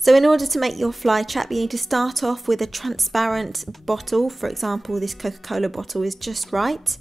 So in order to make your fly trap, you need to start off with a transparent bottle. For example, this Coca-Cola bottle is just right.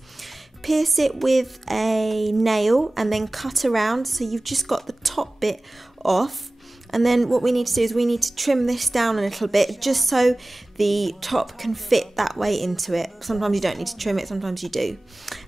Pierce it with a nail and then cut around so you've just got the top bit off and then what we need to do is we need to trim this down a little bit just so the top can fit that way into it. Sometimes you don't need to trim it, sometimes you do.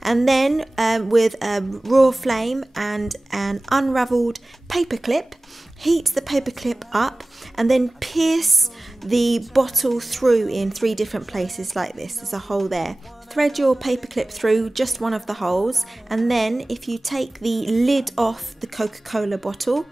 And then um, with a raw flame and an unraveled paper clip, heat the paper clip up and then pierce the bottle through in three different places like this. There's a hole there. Thread your paperclip through just one of the holes and then if you take the lid off the Coca-Cola bottle,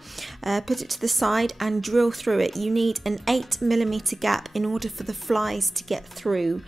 uh, put it to the side and drill through it. You need an 8mm gap in order for the flies to get through.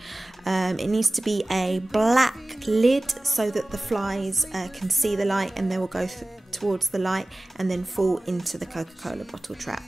Um, it needs to be a black lid so that the flies uh, can see the light and they will go towards the light and then fall into the Coca-Cola bottle trap.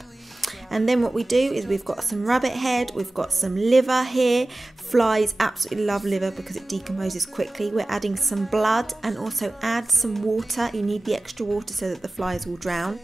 And then what we do is we've got some rabbit head, we've got some liver here. Flies absolutely love liver because it decomposes quickly. We're adding some blood and also add some water. You need the extra water so that the flies will drown.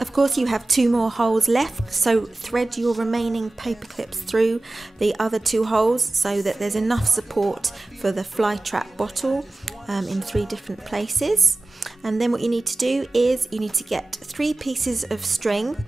Of course you have two more holes left so thread your remaining paper clips through the other two holes so that there's enough support for the fly trap bottle um, in three different places and then what you need to do is you need to get three pieces of string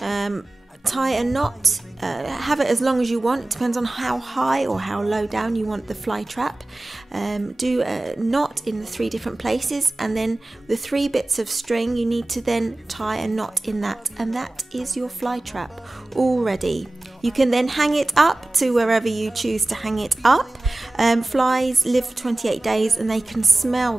um, tie a knot, uh, have it as long as you want, it depends on how high or how low down you want the fly trap. Um, do a knot in the three different places and then the three bits of string you need to then tie a knot in that and that is your fly trap all ready. You can then hang it up to wherever you choose to hang it up. Um, flies live for 28 days and they can smell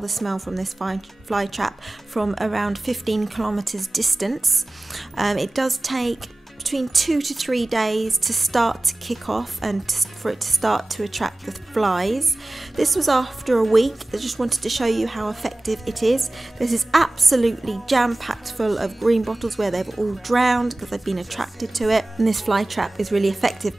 the smell from this fly, fly trap from around 15 kilometers distance. Um, it does take between two to three days to start to kick off and for it to start to attract the flies. This was after a week. I just wanted to show you how effective it is. This is absolutely jam-packed full of green bottles where they've all drowned because they've been attracted to it. And this fly trap is really effective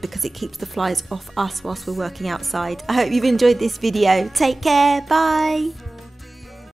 because it keeps the flies off us whilst we're working outside. I hope you've enjoyed this video. Take care. Bye.